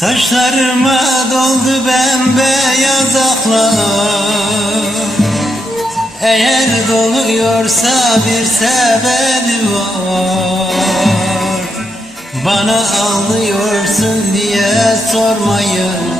Saçlarıma doldu bembeyaz aklar. Eğer doluyorsa bir sebebi var. Bana ağlıyorsun diye sormayın.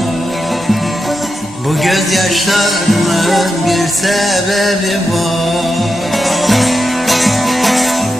Bu gözyaşlarımın bir sebebi var.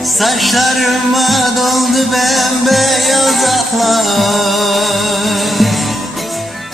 Saçlarıma doldu bembeyaz aklar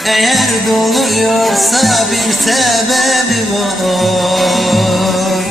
Eğer doluyorsa bir sebebi var.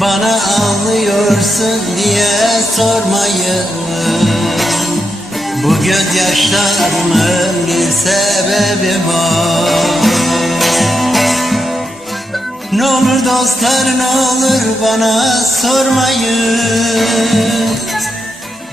Bana ağlıyorsun diye sormayın. Bu gözyaşlarımın bir sebebi var. Ne olur dostlar ne olur bana sormayın.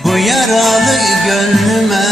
Bu yaralı gönlüme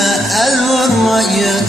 el vurmayın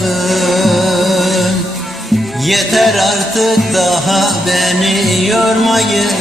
Yeter artık daha beni yormayın.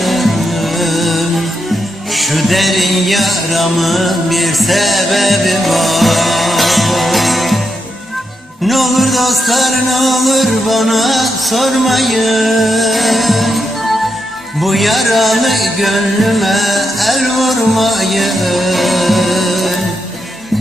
Şu derin yaramın bir sebebi var. Ne olur dostlar ne olur bana sormayın. Bu yaralı gönlüme el vurmayın.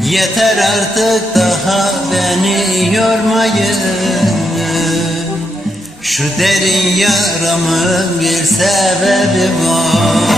Yeter artık daha beni yormayın Şu derin yaramın bir sebebi var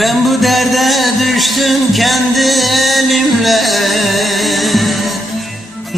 Ben bu derde düştüm kendi elimle.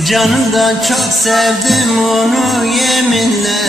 Canımdan çok sevdim onu yeminle.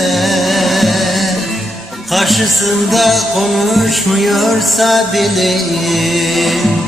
Karşısında konuşmuyorsa dilim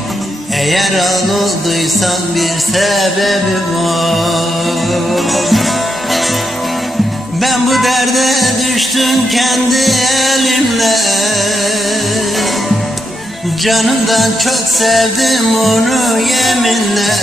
Eğer al olduysan bir sebebi var. Ben bu derde düştüm kendi elimle Canımdan çok sevdim onu yeminle.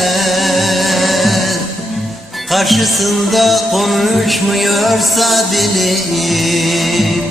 Karşısında konuşmuyorsa dilim.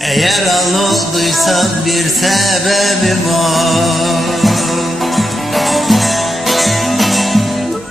Eğer al olduysa bir sebebi var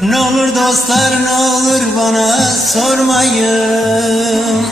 Ne olur dostlar ne olur bana sormayın.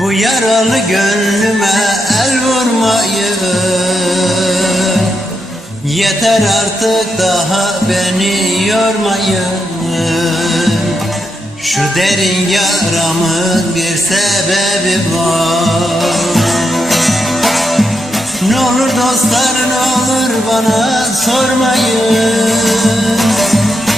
Bu yaralı gönlüme el vurmayın Yeter artık daha beni yormayın. Şu derin yaramın bir sebebi var. Ne olur dostlar ne olur bana sormayın.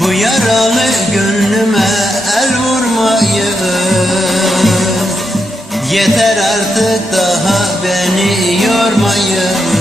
Bu yaralı gönlüme el vurmayın. Yeter artık daha beni yormayın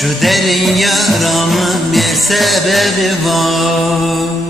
Şu derin yaramın bir sebebi var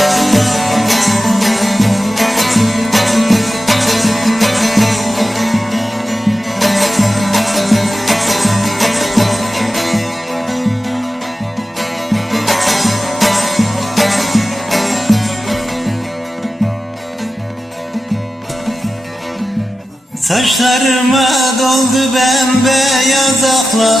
Saçlarıma doldu bembeyaz aklar.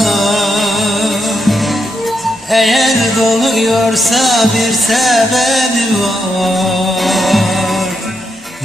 Eğer doluyorsa bir sebebi var.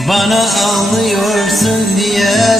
Bana ağlıyorsun diye